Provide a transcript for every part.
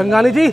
संगानी जी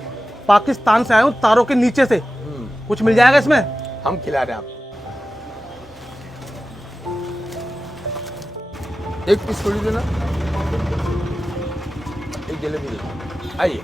पाकिस्तान से आया हूँ तारों के नीचे से। हम्म। कुछ मिल जाएगा इसमें? हम खिला रहे हैं आप। एक पीस थोड़ी देना। एक जलेबी देना आइए।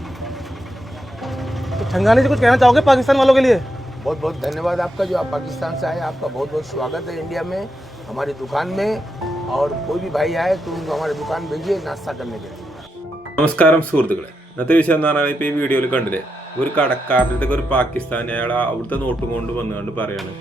तो ठंगानी जी कुछ कहना चाहोगे पाकिस्तान वालों के लिए? बहुत बहुत धन्यवाद आपका जो आप पाकिस्तान से आए। आपका बहुत बहुत स्वागत है इंडिया में हमारी दुकान में। और कोई भी भाई आए तो उनको हमारी दुकान भेजिए नाश्ता करने के लिए। नमस्कार हम सूर्य ഇന്നത്തെ വിഷയം എന്ന് പറഞ്ഞാൽ ഇപ്പോൾ ഈ വീഡിയോയിൽ കണ്ടില്ലേ? ഒരു കടക്കാരന്റെ ഒരു പാകിസ്ഥാനി അയാൾ അവിടുത്തെ നോട്ടും കൊണ്ട് വന്നുകൊണ്ട് പറയാണ്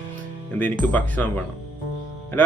എന്ത് എനിക്ക് ഭക്ഷണം വേണം. അല്ല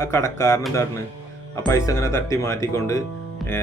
ആ കടക്കാരൻ എന്താണ് ആ പൈസ അങ്ങനെ തട്ടി മാറ്റിക്കൊണ്ട്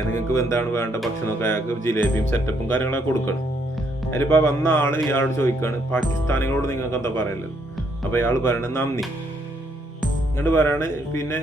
നിങ്ങൾക്ക് എന്താണ് വേണ്ട ഭക്ഷണമൊക്കെ? അയാൾക്ക് ജിലേബിയും സെറ്റപ്പും കാര്യങ്ങളൊക്കെ കൊടുക്കണം. അതിലിപ്പോൾ വന്ന ആൾ ഇയാളോട് ചോദിക്കുകയാണ് പാകിസ്ഥാനികളോട് നിങ്ങൾക്ക് എന്താ പറയുള്ളത് അപ്പോൾ ഇയാൾ പറയണത് നന്ദി. എന്നിട്ട് പറയാണ് പിന്നെ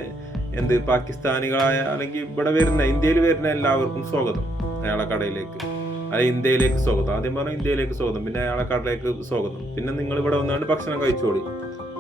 എന്ത് പാകിസ്ഥാനികളായ അല്ലെങ്കിൽ ഇവിടെ വരുന്ന ഇന്ത്യയിൽ വരുന്ന എല്ലാവർക്കും സ്വാഗതം. അയാളെ കടയിലേക്ക്. അല്ല ഇന്ത്യയിലേക്ക് സ്വാഗതം. ആദ്യം പറഞ്ഞു ഇന്ത്യയിലേക്ക് സ്വാഗതം. പിന്നെ അയാളെ കടയിലേക്ക് സ്വാഗതം. പിന്നെ നിങ്ങൾ ഇവിടെ വന്നുകൊണ്ട് ഭക്ഷണം കഴിച്ചോളി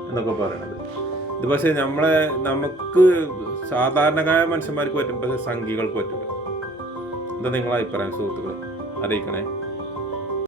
എന്നൊക്കെ പറയണത്. ഇത് പക്ഷേ നമ്മളെ നമുക്ക് സാധാരണക്കായ മനുഷ്യന്മാർക്ക് പറ്റും പക്ഷെ സംഘികൾക്ക് പറ്റില്ല. എന്താ നിങ്ങളെ അഭിപ്രായം സുഹൃത്തുക്കളെ. അറിയിക്കണേ.